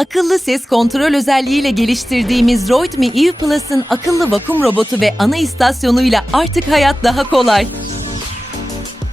Akıllı ses kontrol özelliğiyle geliştirdiğimiz Roidme Eve Plus'ın akıllı vakum robotu ve ana istasyonuyla artık hayat daha kolay.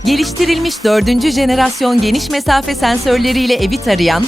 Geliştirilmiş dördüncü jenerasyon geniş mesafe sensörleriyle evi tarayan,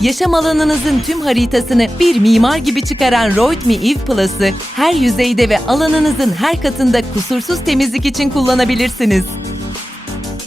yaşam alanınızın tüm haritasını bir mimar gibi çıkaran Roidme Eve Plus'ı her yüzeyde ve alanınızın her katında kusursuz temizlik için kullanabilirsiniz.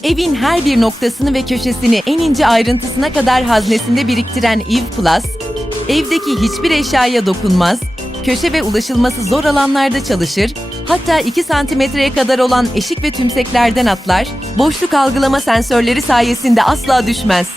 Evin her bir noktasını ve köşesini en ince ayrıntısına kadar haznesinde biriktiren Eve Plus, evdeki hiçbir eşyaya dokunmaz, köşe ve ulaşılması zor alanlarda çalışır, hatta 2 santimetreye kadar olan eşik ve tümseklerden atlar, boşluk algılama sensörleri sayesinde asla düşmez.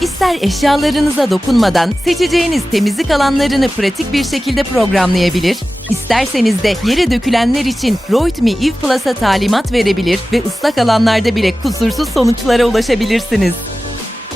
İster eşyalarınıza dokunmadan seçeceğiniz temizlik alanlarını pratik bir şekilde programlayabilir, isterseniz de yere dökülenler için Roidme Eve Plus'a talimat verebilir ve ıslak alanlarda bile kusursuz sonuçlara ulaşabilirsiniz.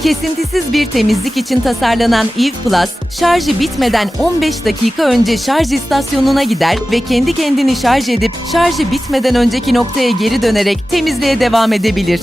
Kesintisiz bir temizlik için tasarlanan Eve Plus, şarjı bitmeden 15 dakika önce şarj istasyonuna gider ve kendi kendini şarj edip şarjı bitmeden önceki noktaya geri dönerek temizliğe devam edebilir.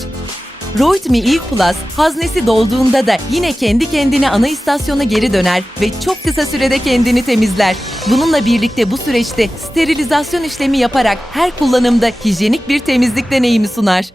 Roidme Eve Plus haznesi dolduğunda da yine kendi kendine ana istasyona geri döner ve çok kısa sürede kendini temizler. Bununla birlikte bu süreçte sterilizasyon işlemi yaparak her kullanımda hijyenik bir temizlik deneyimi sunar.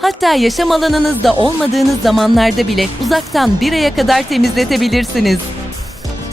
Hatta yaşam alanınızda olmadığınız zamanlarda bile uzaktan bir aya kadar temizletebilirsiniz.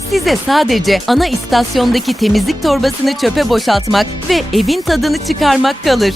Size sadece ana istasyondaki temizlik torbasını çöpe boşaltmak ve evin tadını çıkarmak kalır.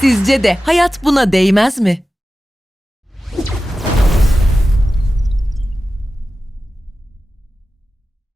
Sizce de hayat buna değmez mi?